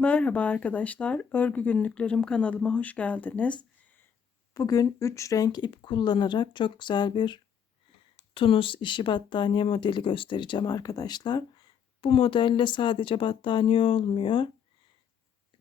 Merhaba arkadaşlar, Örgü Günlüklerim kanalıma hoş geldiniz. Bugün 3 renk ip kullanarak çok güzel bir tunus işi battaniye modeli göstereceğim arkadaşlar. Bu modelle sadece battaniye olmuyor.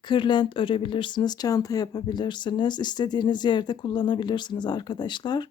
Kırlent örebilirsiniz, çanta yapabilirsiniz, istediğiniz yerde kullanabilirsiniz arkadaşlar.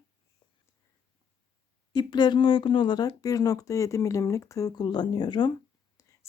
İplerime uygun olarak 1.7 milimlik tığ kullanıyorum.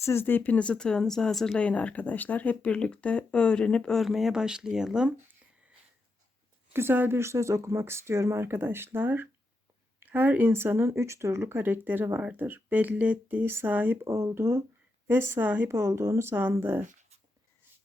Siz de ipinizi tığınızı hazırlayın arkadaşlar. Hep birlikte öğrenip örmeye başlayalım. Güzel bir söz okumak istiyorum arkadaşlar. Her insanın üç türlü karakteri vardır. Belli ettiği, sahip olduğu ve sahip olduğunu sandığı.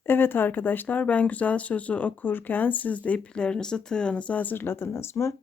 Evet arkadaşlar ben güzel sözü okurken siz de iplerinizi tığınızı hazırladınız mı?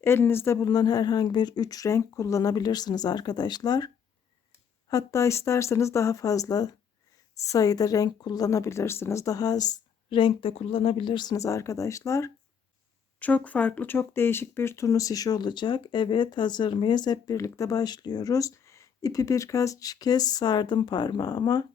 Elinizde bulunan herhangi bir üç renk kullanabilirsiniz arkadaşlar. Hatta isterseniz daha fazla sayıda renk kullanabilirsiniz. Daha az renk de kullanabilirsiniz arkadaşlar. Çok farklı, çok değişik bir turnus işi olacak. Evet, hazır mıyız? Hep birlikte başlıyoruz. İpi birkaç kez sardım parmağıma.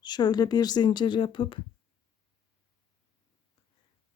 Şöyle bir zincir yapıp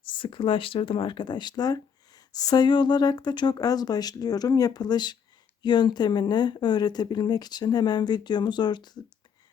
sıkılaştırdım arkadaşlar. Sayı olarak da çok az başlıyorum. Yapılış yöntemini öğretebilmek için hemen videomuz orta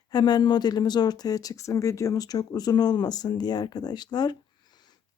hemen modelimiz ortaya çıksın. Videomuz çok uzun olmasın diye arkadaşlar.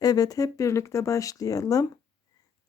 Evet hep birlikte başlayalım.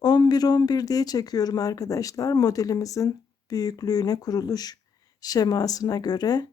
11 11 diye çekiyorum arkadaşlar. Modelimizin büyüklüğüne kuruluş şemasına göre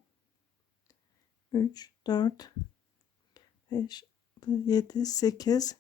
3 4 5 7 8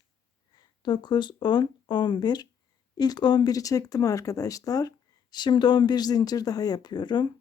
9 10 11 İlk 11'i çektim arkadaşlar. Şimdi 11 zincir daha yapıyorum.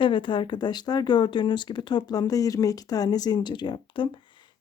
Evet arkadaşlar gördüğünüz gibi toplamda 22 tane zincir yaptım.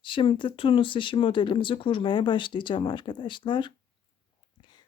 Şimdi tunus işi modelimizi kurmaya başlayacağım arkadaşlar.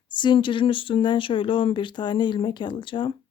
Zincirin üstünden şöyle 11 tane ilmek alacağım.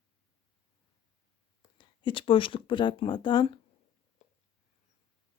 Hiç boşluk bırakmadan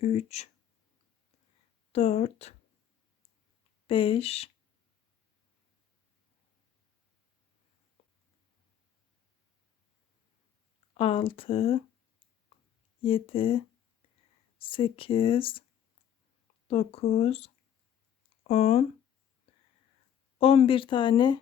3 4 5 6 7 8 9 10 11 tane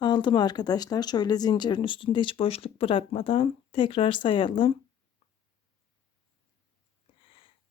aldım arkadaşlar. Şöyle zincirin üstünde hiç boşluk bırakmadan tekrar sayalım.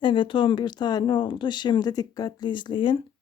Evet 11 tane oldu. Şimdi dikkatli izleyin.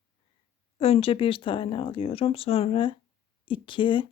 Önce bir tane alıyorum. Sonra 2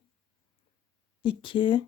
2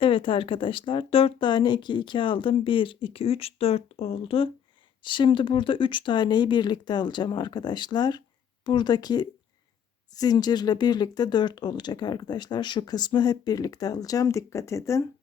Evet arkadaşlar 4 tane 2 2 aldım. 1 2 3 4 oldu. Şimdi burada 3 taneyi birlikte alacağım arkadaşlar. Buradaki zincirle birlikte 4 olacak arkadaşlar. Şu kısmı hep birlikte alacağım. Dikkat edin.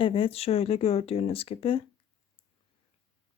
Evet şöyle gördüğünüz gibi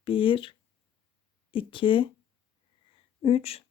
1 2 3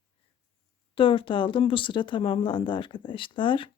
4 aldım. Bu sıra tamamlandı arkadaşlar.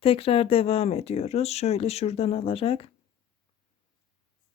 Tekrar devam ediyoruz. Şöyle şuradan alarak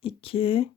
2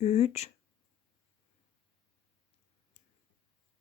3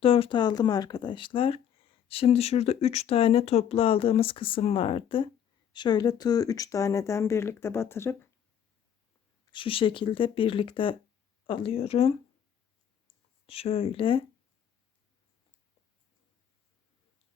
4 aldım arkadaşlar. Şimdi şurada 3 tane toplu aldığımız kısım vardı. Şöyle tığ 3 taneden birlikte batırıp şu şekilde birlikte alıyorum. Şöyle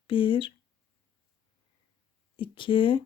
1 2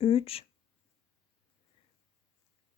3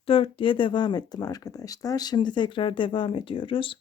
4 diye devam ettim arkadaşlar. Şimdi tekrar devam ediyoruz.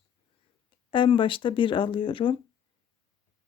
En başta 1 alıyorum.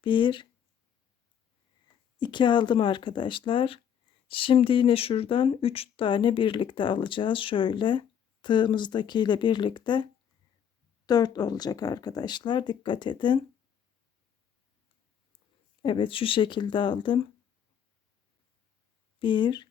1 2 aldım arkadaşlar. Şimdi yine şuradan 3 tane birlikte alacağız. Şöyle tığımızdaki ile birlikte 4 olacak arkadaşlar. Dikkat edin. Evet şu şekilde aldım. 1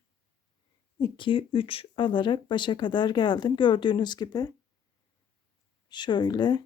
2 3 alarak başa kadar geldim. Gördüğünüz gibi şöyle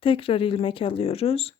tekrar ilmek alıyoruz.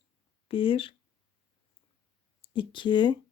1 2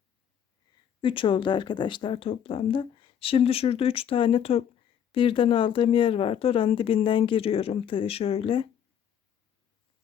3 oldu arkadaşlar toplamda. Şimdi şurada 3 tane top birden aldığım yer vardı. Oranın dibinden giriyorum tığı şöyle.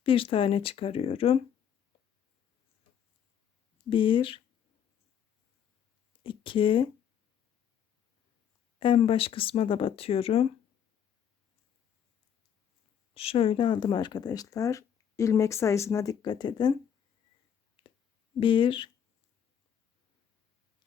Bir tane çıkarıyorum. Bir, iki, en baş kısma da batıyorum. Şöyle aldım arkadaşlar. ilmek sayısına dikkat edin. Bir,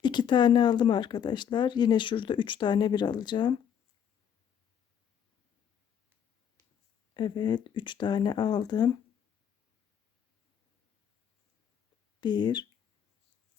iki tane aldım arkadaşlar. Yine şurada üç tane bir alacağım. Evet, üç tane aldım. Bir,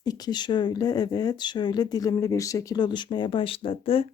iki şöyle, evet, şöyle dilimli bir şekil oluşmaya başladı.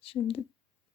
Şimdi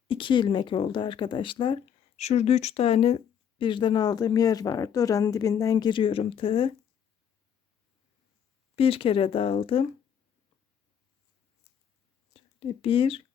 iki ilmek oldu arkadaşlar. Şurada üç tane birden aldığım yer vardı. Oranın dibinden giriyorum tığı. Bir kere de aldım. Bir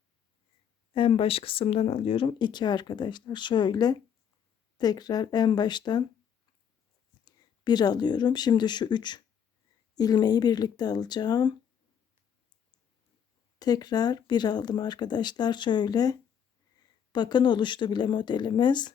en baş kısımdan alıyorum. iki arkadaşlar. Şöyle tekrar en baştan bir alıyorum. Şimdi şu üç ilmeği birlikte alacağım. Tekrar bir aldım arkadaşlar. Şöyle bakın oluştu bile modelimiz.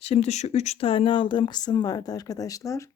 Şimdi şu üç tane aldığım kısım vardı arkadaşlar.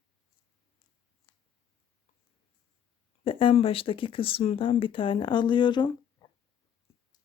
Ve en baştaki kısımdan bir tane alıyorum.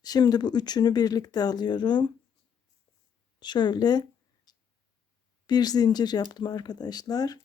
Şimdi bu üçünü birlikte alıyorum. Şöyle bir zincir yaptım arkadaşlar.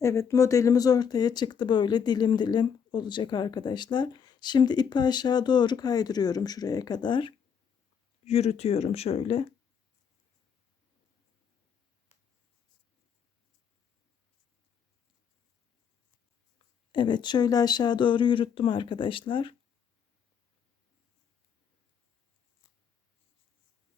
Evet modelimiz ortaya çıktı böyle dilim dilim olacak arkadaşlar. Şimdi ipi aşağı doğru kaydırıyorum şuraya kadar. Yürütüyorum şöyle. Evet şöyle aşağı doğru yürüttüm arkadaşlar.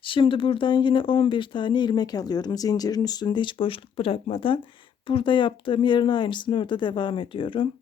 Şimdi buradan yine 11 tane ilmek alıyorum. Zincirin üstünde hiç boşluk bırakmadan. Burada yaptığım yerin aynısını orada devam ediyorum.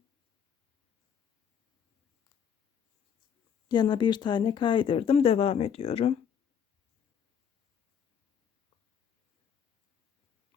Yana bir tane kaydırdım. Devam ediyorum.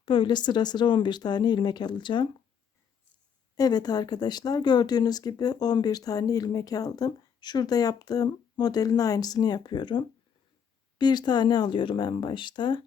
Böyle sıra sıra 11 tane ilmek alacağım. Evet arkadaşlar gördüğünüz gibi 11 tane ilmek aldım. Şurada yaptığım modelin aynısını yapıyorum. Bir tane alıyorum en başta.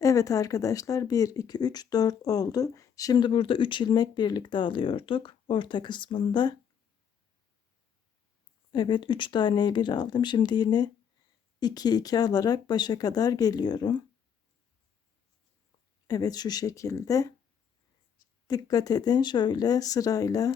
Evet arkadaşlar 1 2 3 4 oldu. Şimdi burada 3 ilmek birlikte alıyorduk orta kısmında. Evet 3 taneyi bir aldım. Şimdi yine 2 2 alarak başa kadar geliyorum. Evet şu şekilde. Dikkat edin şöyle sırayla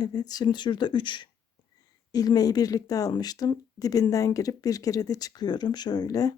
Evet şimdi şurada 3 ilmeği birlikte almıştım. Dibinden girip bir kere de çıkıyorum şöyle.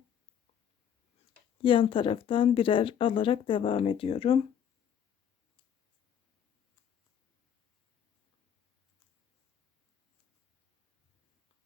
Yan taraftan birer alarak devam ediyorum.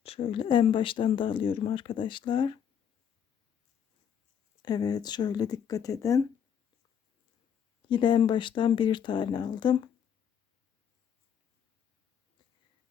Şöyle en baştan da alıyorum arkadaşlar. Evet şöyle dikkat edin. Yine en baştan bir tane aldım.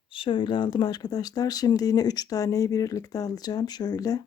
Şöyle aldım arkadaşlar. Şimdi yine 3 taneyi birlikte alacağım. Şöyle.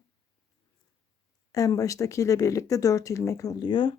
En baştaki ile birlikte 4 ilmek oluyor.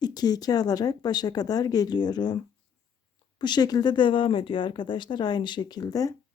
2 2 alarak başa kadar geliyorum. Bu şekilde devam ediyor arkadaşlar aynı şekilde.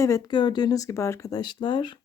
Evet gördüğünüz gibi arkadaşlar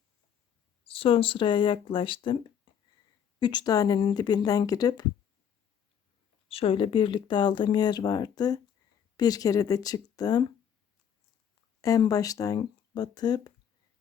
son sıraya yaklaştım. 3 tanenin dibinden girip şöyle birlikte aldığım yer vardı. Bir kere de çıktım. En baştan batıp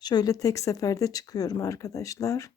şöyle tek seferde çıkıyorum arkadaşlar.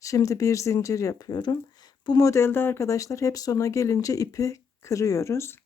Şimdi bir zincir yapıyorum. Bu modelde arkadaşlar hep sona gelince ipi kırıyoruz.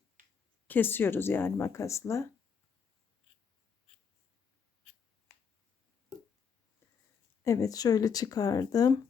Kesiyoruz yani makasla. Evet şöyle çıkardım.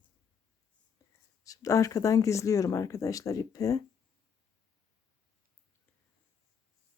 Şimdi arkadan gizliyorum arkadaşlar ipi.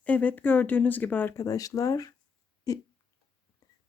Evet gördüğünüz gibi arkadaşlar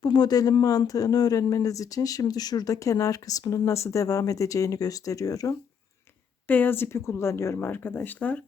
bu modelin mantığını öğrenmeniz için şimdi şurada kenar kısmının nasıl devam edeceğini gösteriyorum. Beyaz ipi kullanıyorum arkadaşlar.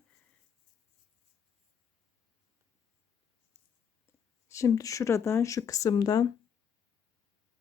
Şimdi şuradan şu kısımdan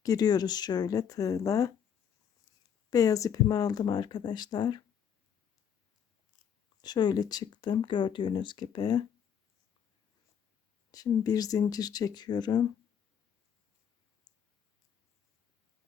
giriyoruz şöyle tığla. Beyaz ipimi aldım arkadaşlar. Şöyle çıktım gördüğünüz gibi. Şimdi bir zincir çekiyorum.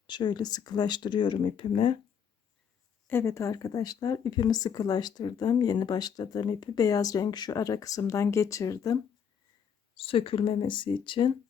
Şöyle sıkılaştırıyorum ipimi. Evet arkadaşlar ipimi sıkılaştırdım. Yeni başladığım ipi beyaz renk şu ara kısımdan geçirdim. Sökülmemesi için.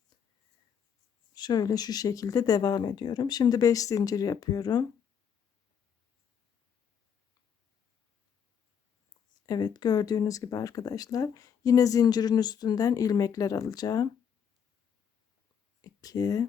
Şöyle şu şekilde devam ediyorum. Şimdi 5 zincir yapıyorum. Evet gördüğünüz gibi arkadaşlar. Yine zincirin üstünden ilmekler alacağım. 2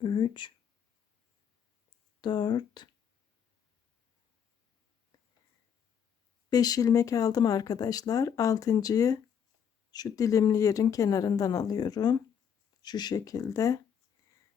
3 4 5 ilmek aldım arkadaşlar. Altıncıyı şu dilimli yerin kenarından alıyorum. Şu şekilde.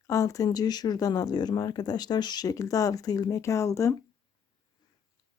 Altıncıyı şuradan alıyorum arkadaşlar. Şu şekilde 6 ilmek aldım.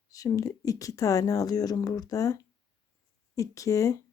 Şimdi iki tane alıyorum burada. 2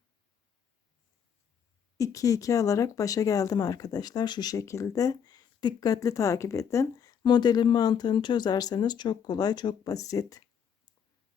2 2 alarak başa geldim arkadaşlar şu şekilde. Dikkatli takip edin. Modelin mantığını çözerseniz çok kolay, çok basit.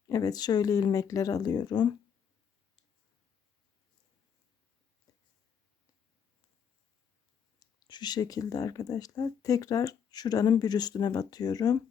Evet, şöyle ilmekler alıyorum. Şu şekilde arkadaşlar. Tekrar şuranın bir üstüne batıyorum.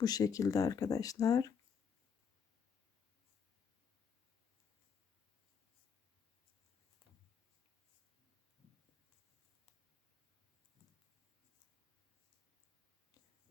Bu şekilde arkadaşlar.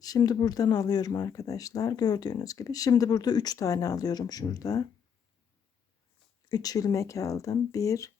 Şimdi buradan alıyorum arkadaşlar. Gördüğünüz gibi. Şimdi burada 3 tane alıyorum şurada. 3 ilmek aldım. 1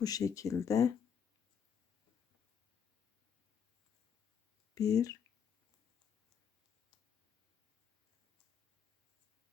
bu şekilde 1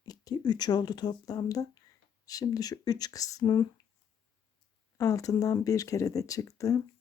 2 3 oldu toplamda. Şimdi şu 3 kısmın altından bir kere de çıktım.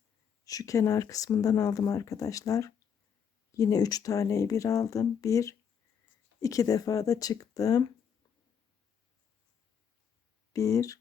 Şu kenar kısmından aldım arkadaşlar. Yine 3 taneyi bir aldım. 1 2 defa da çıktım. 1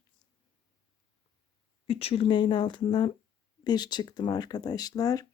3 ilmeğin altından bir çıktım arkadaşlar.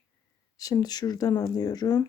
Şimdi şuradan alıyorum.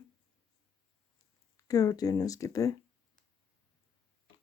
Gördüğünüz gibi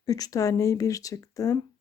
3 taneyi bir çıktım.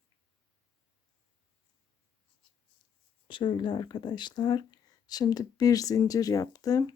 Şöyle arkadaşlar. Şimdi bir zincir yaptım.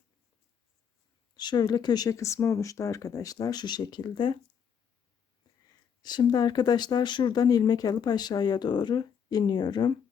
Şöyle köşe kısmı oluştu arkadaşlar şu şekilde. Şimdi arkadaşlar şuradan ilmek alıp aşağıya doğru iniyorum.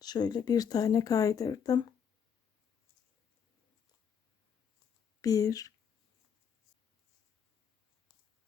Şöyle bir tane kaydırdım. Bir,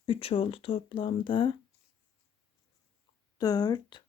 üç oldu toplamda. Dört,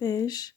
beş,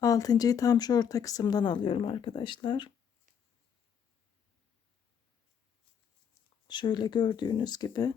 altıncıyı tam şu orta kısımdan alıyorum arkadaşlar. Şöyle gördüğünüz gibi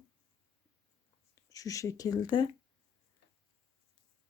şu şekilde.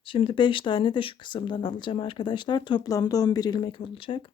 Şimdi 5 tane de şu kısımdan alacağım arkadaşlar. Toplamda 11 ilmek olacak.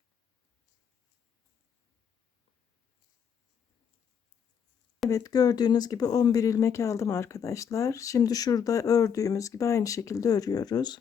Evet gördüğünüz gibi 11 ilmek aldım arkadaşlar. Şimdi şurada ördüğümüz gibi aynı şekilde örüyoruz.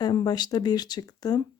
En başta bir çıktım.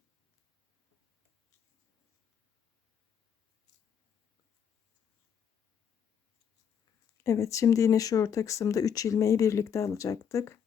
Evet şimdi yine şu orta kısımda 3 ilmeği birlikte alacaktık.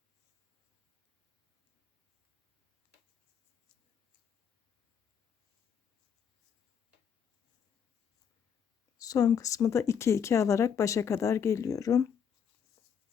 Son kısmı da 2 2 alarak başa kadar geliyorum.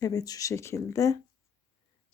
Evet şu şekilde.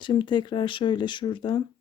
Şimdi tekrar şöyle şuradan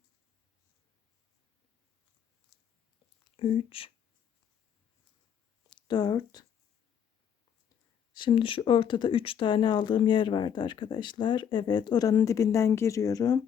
3 4 Şimdi şu ortada 3 tane aldığım yer vardı arkadaşlar. Evet oranın dibinden giriyorum.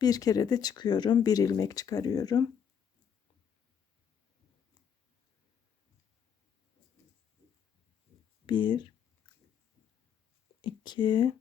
Bir kere de çıkıyorum. Bir ilmek çıkarıyorum. Bir, iki,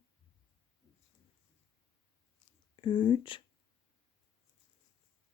üç.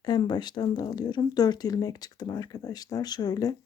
En baştan da alıyorum. Dört ilmek çıktım arkadaşlar. Şöyle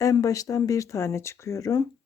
en baştan bir tane çıkıyorum.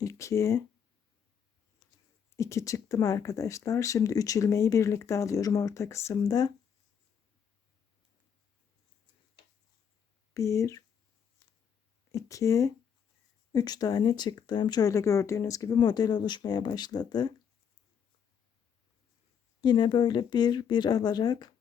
2 2 çıktım arkadaşlar. Şimdi 3 ilmeği birlikte alıyorum orta kısımda. 1 2 3 tane çıktım. Şöyle gördüğünüz gibi model oluşmaya başladı. Yine böyle bir bir alarak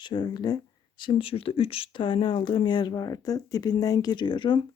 şöyle şimdi şurada 3 tane aldığım yer vardı. Dibinden giriyorum.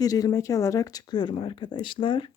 Bir ilmek alarak çıkıyorum arkadaşlar.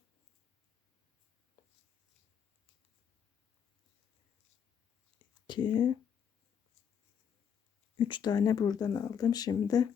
İki, üç tane buradan aldım şimdi.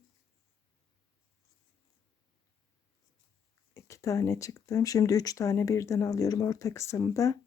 iki tane çıktım. Şimdi üç tane birden alıyorum orta kısımda.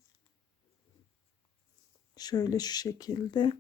Şöyle şu şekilde.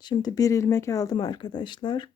Şimdi bir ilmek aldım arkadaşlar.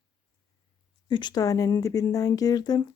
3 tanenin dibinden girdim.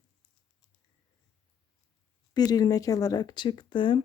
Bir ilmek alarak çıktım.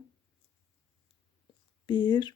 Bir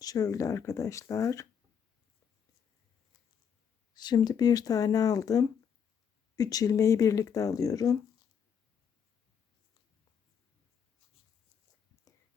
şöyle arkadaşlar. Şimdi bir tane aldım. 3 ilmeği birlikte alıyorum.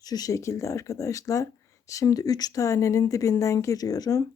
Şu şekilde arkadaşlar. Şimdi 3 tanenin dibinden giriyorum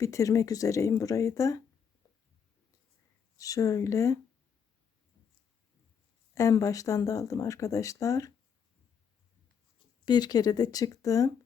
bitirmek üzereyim burayı da. Şöyle en baştan da aldım arkadaşlar. Bir kere de çıktım.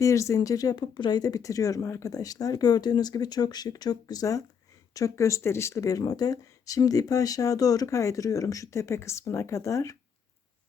Bir zincir yapıp burayı da bitiriyorum arkadaşlar. Gördüğünüz gibi çok şık, çok güzel, çok gösterişli bir model. Şimdi ipi aşağı doğru kaydırıyorum şu tepe kısmına kadar.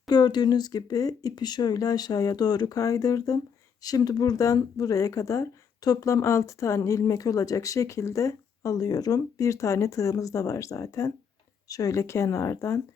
Gördüğünüz gibi ipi şöyle aşağıya doğru kaydırdım. Şimdi buradan buraya kadar Toplam 6 tane ilmek olacak şekilde alıyorum. Bir tane tığımız da var zaten. Şöyle kenardan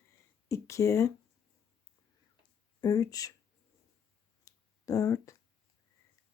2 3 4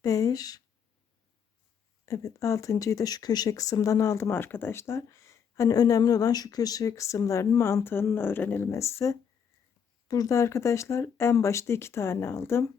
5 Evet altıncıyı da şu köşe kısımdan aldım arkadaşlar. Hani önemli olan şu köşe kısımlarının mantığının öğrenilmesi. Burada arkadaşlar en başta iki tane aldım.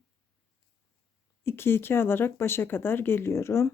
2 2 alarak başa kadar geliyorum.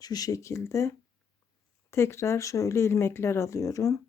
Şu şekilde. Tekrar şöyle ilmekler alıyorum.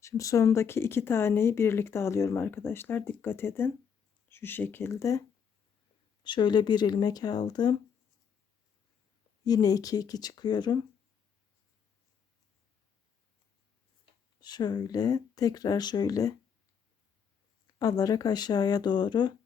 Şimdi sondaki iki taneyi birlikte alıyorum arkadaşlar. Dikkat edin. Şu şekilde. Şöyle bir ilmek aldım. Yine 2 2 çıkıyorum. Şöyle tekrar şöyle alarak aşağıya doğru.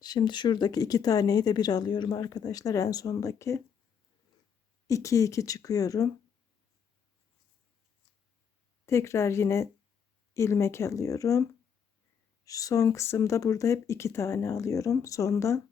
Şimdi şuradaki iki taneyi de bir alıyorum arkadaşlar en sondaki. 2 2 çıkıyorum. Tekrar yine ilmek alıyorum. Şu son kısımda burada hep iki tane alıyorum sondan.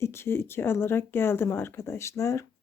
2 2 alarak geldim arkadaşlar.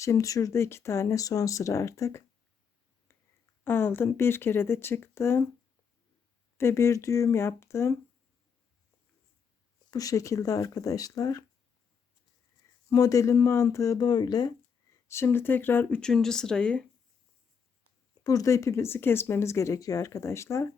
Şimdi şurada iki tane son sıra artık. Aldım. Bir kere de çıktım. Ve bir düğüm yaptım. Bu şekilde arkadaşlar. Modelin mantığı böyle. Şimdi tekrar üçüncü sırayı. Burada ipimizi kesmemiz gerekiyor arkadaşlar.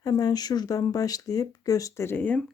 Hemen şuradan başlayıp göstereyim.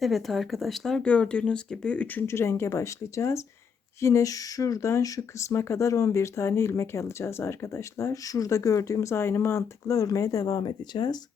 Evet arkadaşlar gördüğünüz gibi üçüncü renge başlayacağız Yine şuradan şu kısma kadar 11 tane ilmek alacağız arkadaşlar. Şurada gördüğümüz aynı mantıkla örmeye devam edeceğiz.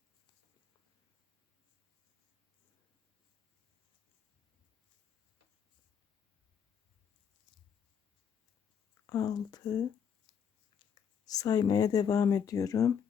Altı saymaya devam ediyorum.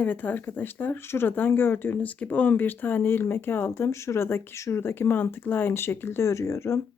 Evet arkadaşlar şuradan gördüğünüz gibi 11 tane ilmek aldım. Şuradaki şuradaki mantıkla aynı şekilde örüyorum.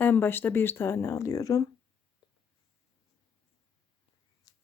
En başta bir tane alıyorum.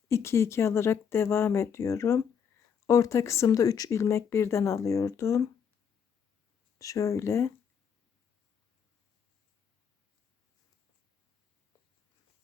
2 2 alarak devam ediyorum. Orta kısımda 3 ilmek birden alıyordum. Şöyle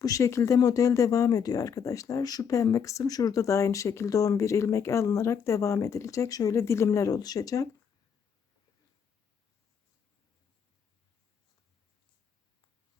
Bu şekilde model devam ediyor arkadaşlar. Şu pembe kısım şurada da aynı şekilde 11 ilmek alınarak devam edilecek. Şöyle dilimler oluşacak.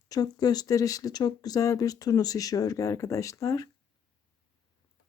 Çok gösterişli, çok güzel bir turnus işi örgü arkadaşlar.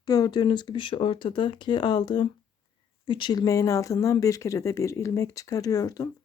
Gördüğünüz gibi şu ortadaki aldığım 3 ilmeğin altından bir kere de bir ilmek çıkarıyordum.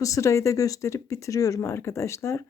Bu sırayı da gösterip bitiriyorum arkadaşlar.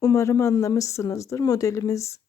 Umarım anlamışsınızdır. Modelimiz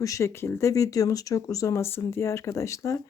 bu şekilde. Videomuz çok uzamasın diye arkadaşlar.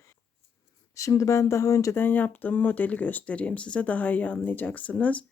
Şimdi ben daha önceden yaptığım modeli göstereyim size daha iyi anlayacaksınız.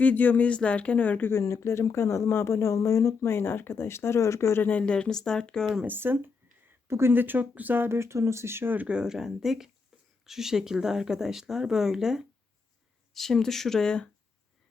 Videomu izlerken örgü günlüklerim kanalıma abone olmayı unutmayın arkadaşlar. Örgü öğren elleriniz dert görmesin. Bugün de çok güzel bir tunus işi örgü öğrendik. Şu şekilde arkadaşlar böyle. Şimdi şuraya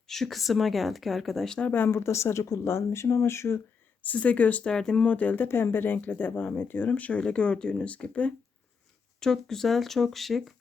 şu kısma geldik arkadaşlar. Ben burada sarı kullanmışım ama şu size gösterdiğim modelde pembe renkle devam ediyorum. Şöyle gördüğünüz gibi. Çok güzel, çok şık.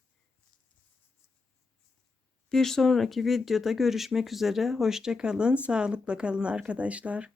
Bir sonraki videoda görüşmek üzere. Hoşça kalın, sağlıkla kalın arkadaşlar.